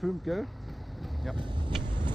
gefilmt, gell? Ja.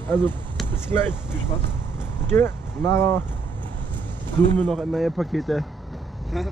Also, bis gleich. Viel Spaß. Okay, nachher suchen wir noch neue Pakete.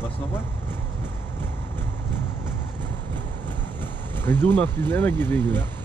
Was nochmal? Wir suchen nach diesen Energieregeln. Ja.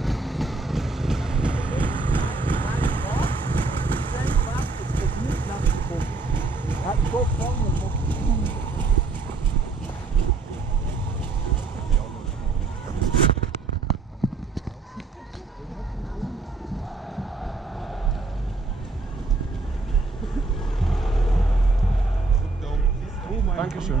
Dankeschön.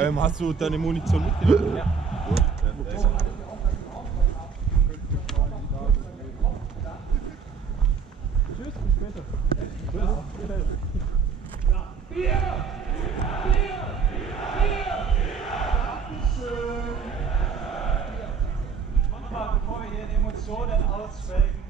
Ähm, hast du deine Munition mitgenommen? Ja. Gut. Ja, Nochmal, bevor wir hier in Emotionen ausschwelgen,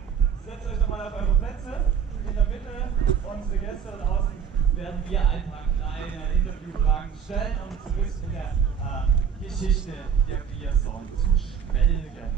setzt euch doch mal auf eure Plätze in der Mitte. Unsere Gäste da draußen werden wir ein paar kleine Interviewfragen stellen, um zu wissen, in der äh, Geschichte der Biersorten zu schwelgen.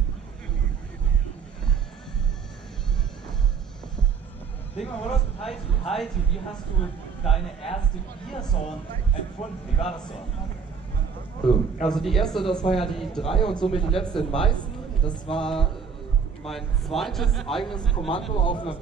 Leg mal los mit Heidi. Heidi, wie hast du deine erste Biersorte empfunden? Wie war das so? Also die erste, das war ja die drei und somit die letzte in Meißen. Das war äh, mein zweites eigenes Kommando auf einer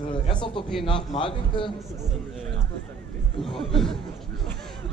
äh, Airsoft-OP nach Malwinkel.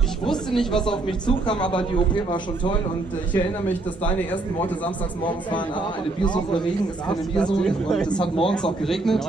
Ich wusste nicht, was auf mich zukam, aber die OP war schon toll und äh, ich erinnere mich, dass deine ersten Worte samstags morgens waren, ah, eine Biersucht bei Regen ist keine Biersucht und es hat morgens auch geregnet.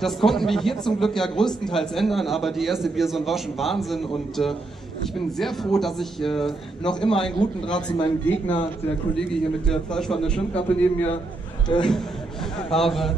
Das konnten wir hier zum Glück ja größtenteils ändern, aber die erste Biersucht war schon Wahnsinn und äh, ich bin sehr froh, dass ich äh, noch immer einen guten Draht zu meinem Gegner, der Kollege hier mit der fleischfarbenen Schwimmkappe neben mir, äh, habe.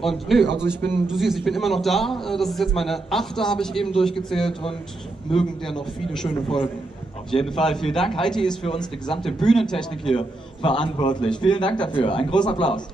Und nö, also ich bin, du siehst, ich bin immer noch da. Äh, Das ist jetzt meine achte, habe ich eben durchgezählt und mögen der noch viele schöne Folgen. Auf jeden Fall, vielen Dank. Heidi ist für unsere gesamte Bühnentechnik hier verantwortlich. Vielen Dank dafür. Ein großer Applaus.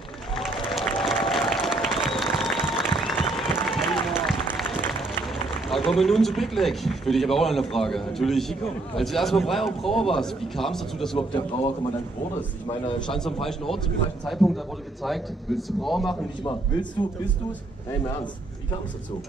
Da kommen wir nun zu Big Leg. Für dich aber auch eine Frage. Natürlich, als du erstmal und Brauer warst, wie kam es dazu, dass du überhaupt der Brauerkommandant wurdest? Ich meine, scheinst du am falschen Ort zum falschen Zeitpunkt, da wurde gezeigt, willst du Brauer machen, nicht mal, willst du, bist du es? Nein, im Ernst, wie kam es dazu?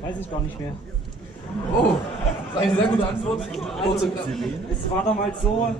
Weiß ich gar nicht mehr. Oh, das ist eine sehr gute Antwort. Knapp. Es war damals so,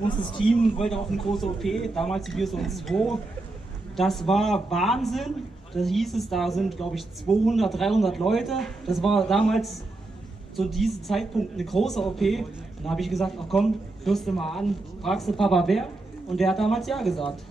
unser Team wollte auf eine große OP, damals die Bierson 2. Das war Wahnsinn. Da hieß es, da sind glaube ich 200, 300 Leute. Das war damals zu diesem Zeitpunkt eine große OP. Und da habe ich gesagt, ach komm, hörst du mal an, fragst du Papa wer? Und der hat damals ja gesagt.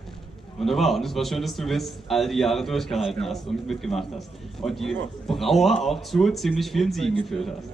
Wunderbar. Und es war schön, dass du das all die Jahre durchgehalten hast und mitgemacht hast. Und die Brauer auch zu ziemlich vielen Siegen geführt hast.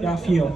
Ja, vier.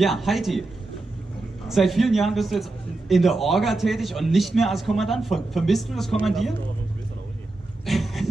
Ja, Heidi. Seit vielen Jahren bist du jetzt in der Orga tätig und nicht mehr als Kommandant. Ver- Vermisst du das Kommandieren?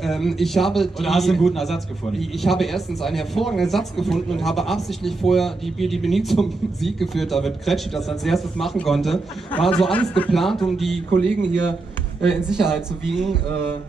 ähm, ich habe die, Oder hast du einen guten Ersatz gefunden? Ich habe erstens einen hervorragenden Ersatz gefunden und habe absichtlich vorher die BDB nie zum Sieg geführt, damit Kretschi das als erstes machen konnte. War so alles geplant, um die Kollegen hier äh, in Sicherheit zu wiegen. Äh,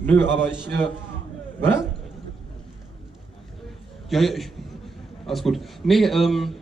nö, aber ich. Äh, was? Ja, ja, ich. Alles gut. Nee, ähm,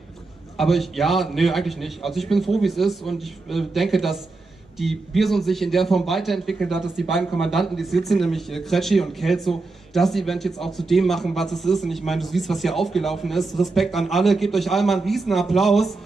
aber ich, ja, nee, eigentlich nicht. Also ich bin froh, wie es ist und ich äh, denke, dass die Bierson sich in der Form weiterentwickelt hat, dass die beiden Kommandanten, die sind, nämlich äh, Kretschi und Kelso, das Event jetzt auch zu dem machen, was es ist. Und ich meine, du siehst, was hier aufgelaufen ist. Respekt an alle, gebt euch alle mal einen riesen Applaus,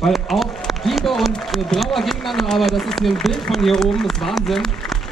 weil auch Diebe und äh, Brauer gegeneinander, aber das ist hier ein Bild von hier oben, das ist Wahnsinn.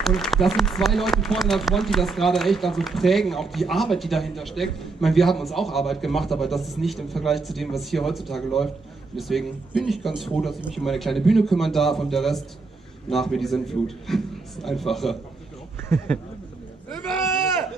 Und das sind zwei Leute vorne an der Front, die das gerade echt also prägen, auch die Arbeit, die dahinter steckt. Ich meine, wir haben uns auch Arbeit gemacht, aber das ist nicht im Vergleich zu dem, was hier heutzutage läuft. Und deswegen bin ich ganz froh, dass ich mich um meine kleine Bühne kümmern darf und der Rest nach mir die Sinnflut. Das ist einfacher.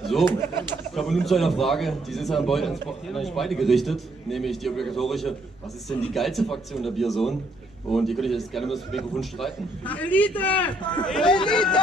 So, kommen wir nun zu einer Frage, die ist an an euch beide gerichtet, nämlich die obligatorische, was ist denn die geilste Fraktion der Biersohn? Und ihr könnt euch jetzt gerne mit dem Mikrofon streiten. Elite! Elite!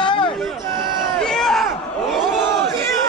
Hier! Hier!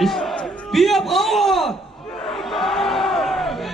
Ich, Bierbrauer!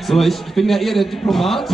So, ich, ich bin ja eher der Diplomat.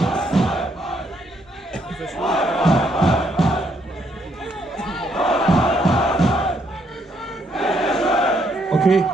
Okay,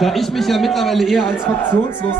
da ich mich ja mittlerweile eher als fraktionslos.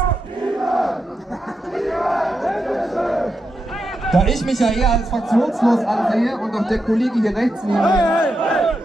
Da ich mich ja eher als fraktionslos ansehe und auch der Kollege hier rechts neben mir.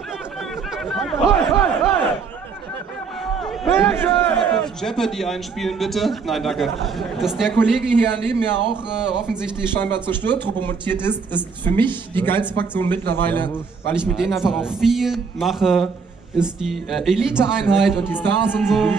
kurz Jeopardy einspielen, bitte. Nein, danke. Dass der Kollege hier neben mir auch äh, offensichtlich scheinbar zur Störtruppe montiert ist, ist für mich die geilste Fraktion mittlerweile, weil ich mit denen einfach auch viel mache. Ist die äh, Elite-Einheit und die Stars und so.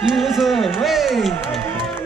Grüße, hey!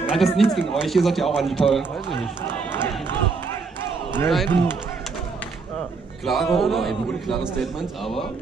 Nein, das ist nichts gegen euch, ihr seid ja auch alle toll. Ja, ich bin, klare oder? Ein unklares Statement, aber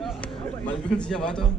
man entwickelt sich ja weiter.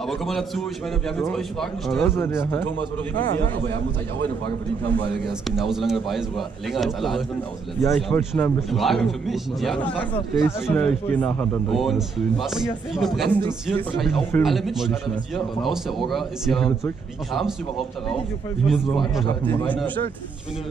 Aber kommen wir dazu, ich meine, wir haben jetzt euch Fragen gestellt. seid ihr, und hä? Thomas würde revidieren, aber er muss eigentlich auch eine Frage verdient haben, weil er ist genauso lange dabei, sogar länger als alle anderen, letztes ja, ich wollte schnell ein bisschen. Frage schnell. für mich. Ja, eine Frage. Der ist schnell, ich gehe nachher dann durch Und das was viele brennend interessiert, wahrscheinlich auch Film alle Mitstreiter mit dir, auch aus der Orga, ist ja, wie kamst du überhaupt darauf? Ich muss noch ein paar Sachen Ich machen. meine, ich finde,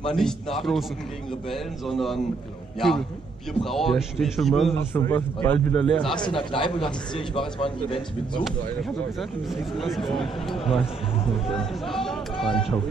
mal nicht nachgucken gegen Rebellen, sondern ja, wir Brauer. Der steht schon mal, ist schon bald- bald wieder leer. Saß in der Kneipe und dachtest dir, ich mache jetzt mal ein Event mit Sucht. Was? Nein, schau.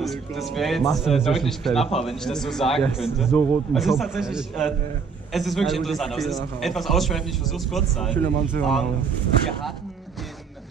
Das, das wäre Machst jetzt du äh, das deutlich nicht fertig? knapper, wenn ich das so sagen ist könnte. so rot im Es ist tatsächlich, äh, es ist wirklich interessant, aber es ist etwas ausschweifend, ich versuche es kurz zu halten. Schöner Mann zu hören, Ähm, wir hatten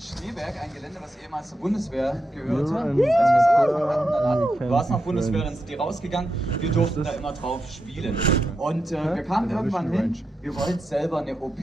Schneeberg ein Gelände, was ehemals zur Bundeswehr gehörte. Als wir es hatten, dann war es noch Bundeswehr, dann sind die rausgegangen. Wir durften da immer drauf spielen. Und äh, wir kamen irgendwann hin, wir wollten selber eine OP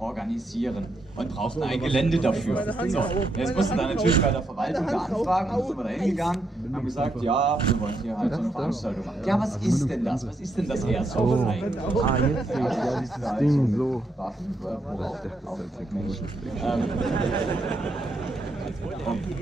organisieren und brauchten ein Gelände dafür. So, jetzt mussten wir natürlich bei der Verwaltung da anfragen dann sind wir da hingegangen und haben gesagt, ja, wir wollen hier halt so eine Veranstaltung machen. Ja, was ist denn das? Was ist denn das Airsoft eigentlich? Ah, jetzt sehe ich ja dieses Ding so. Waffen, äh, worauf? Auf Menschen. Ähm,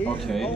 Okay.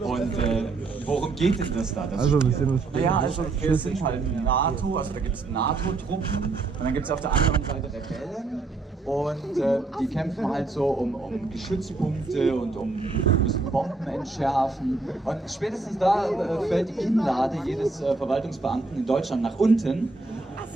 Und äh, worum geht denn das da? Das Also, wir sind naja, also wir sind halt NATO, also da gibt es NATO-Truppen und dann gibt es auf der anderen Seite Rebellen und äh, die kämpfen halt so um, um Geschützpunkte und um müssen Bomben entschärfen und spätestens da äh, fällt die Kinnlade jedes äh, Verwaltungsbeamten in Deutschland nach unten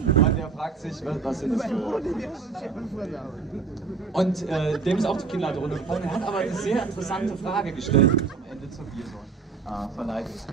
und der fragt sich, was, was sind das für und äh, dem ist auch die Kinnlade runtergefallen. Er hat aber eine sehr interessante Frage gestellt, die am Ende zur Biersorte äh, verleitet.